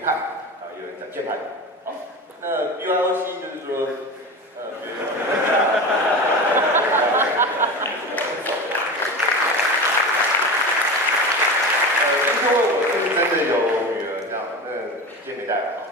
厉害，啊，有人讲键盘。好，那 BYOC 就是说，呃，呃，听说我是不是真的有女儿这样？那今天没带啊。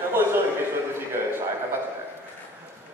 那或者说，你可以说这是一个小孩开发指南。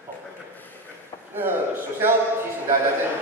好那首先要提醒大家，这人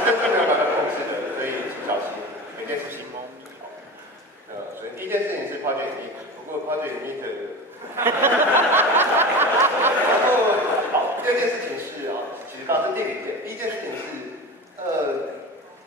生是没有办法控制的，所以请小心每件事情。好，呃，首先第一件事情是 project meet，不过 project meet 然后好，第二件事情是啊，其实发生第两件，第一件事情是呃。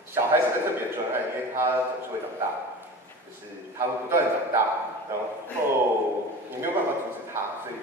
小孩是个特别专案，因为他总是会长大，就是他会不断长大，然后你没有办法阻止他，所以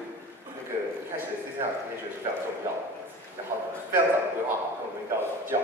那个一开始的思想那学是非常重要的，然后非常早的规划好，那我们叫早教，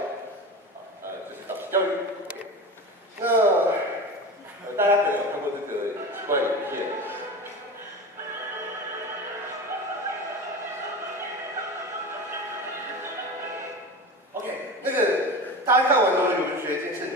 呃，就是早期教育。那呃大家可能有看过这个奇怪的影片，OK，那个。大家看完之后，有没有觉得这件事？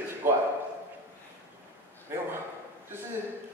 就是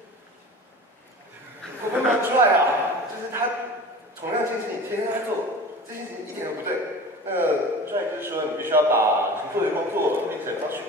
我会蛮出来啊，就是他同样一件事情天天在做，这件事情一点都不对。那个出来就是说，你必须要把做的工作变成教学。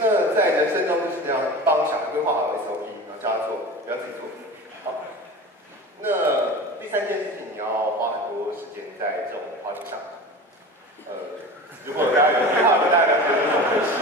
那在人生中就是要帮小孩规划好 SOP，然后叫他做，不要自己做。好。那第三件事情，你要花很多时间在这种话题上。呃，如果大家有计划的，大家了解这种模式，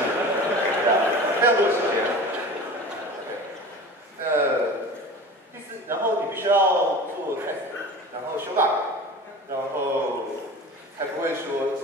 非常多的时间。呃，第四，然后你必须要做 test，然后修 bug，然后才不会说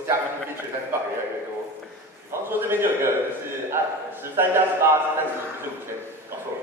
是加 feature，但是 bug 越来越多。比方说这边就有一个，就是啊十三加十八是三十，不是五千，搞错了。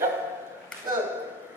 呀，那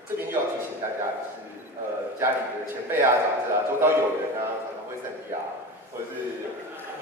这边又要提醒大家，就是呃家里的前辈啊、长者啊、周遭友人啊，常常会生气啊。或者是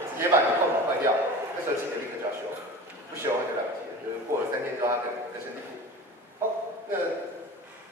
直接把你控板坏掉，那时候记得立刻就要修，不修就来不及了。就是过了三天之后，他可能根深蒂固。好，那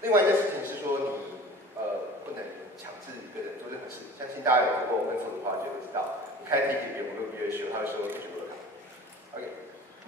另外一件事情是说，你呃不能强制一个人做任何事。相信大家有做过我们做的话，就会知道，开题给别人录，别人修，他说不了。OK，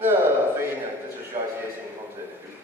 那所以呢，这是需要一些心理控制的能力。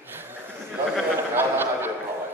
然后，然后他觉得很好玩，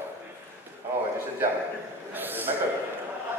然后我就是这样，麦克。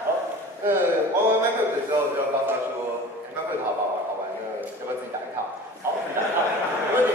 好。呃，玩完麦克之后，就要告诉他说，Michael 好好玩？好玩，那要不要自己打一套？好，自己打一套，没问题。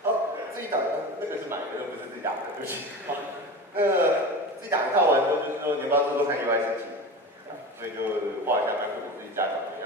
好，自己打的，那个是买的，那不是自己打的，对不起。好，那自己打一套完之后，就是说你要不要做做看 UI 设计？所以就画一下 Minecraft 自己家长怎么样，然后东西是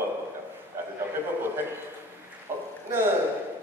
呃 Move 的，还是叫 Paper Protect。好，那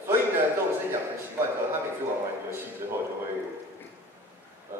所以呢，这种事情养成习惯之后，他每次玩完游戏之后就会呃。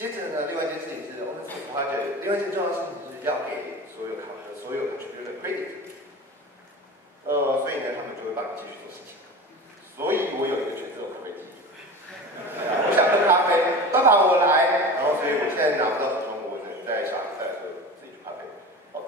接着呢，另外一件事情是，Open Source Project，另外一件重要的事情就是要给所有考的所有 contributor credit。呃，所以呢，他们就会帮你继续做事情。所以我有一个角色，我可以继续。我想喝咖啡，爸爸我来。然后，所以我现在拿不到合同，我只能在小孩在喝自己煮咖啡。好，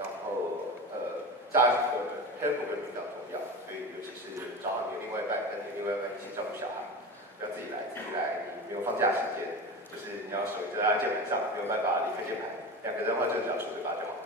然后呃，家这个 help 会比较重要，所以尤其是找好你的另外一半，跟你另外一半一起照顾小孩，不要自己来，自己来，你没有放假时间。就是你要手在他键盘上，没有办法离开键盘。两个人的话，就只要出嘴巴就好。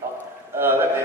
好，呃，来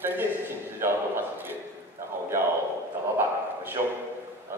三件事情是要多花时间，然后要找到爸和兄。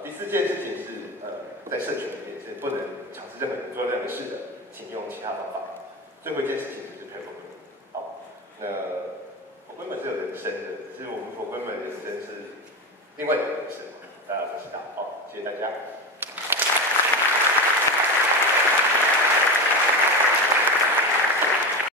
第四件事情是，呃，在社群里面是不能尝试何人做任何事的，请用其他方法。最后一件事情就是佩服你。好，那佛根本是有人生的，是我们佛根本人生是另外一回事。大家都知道，好，谢谢大家。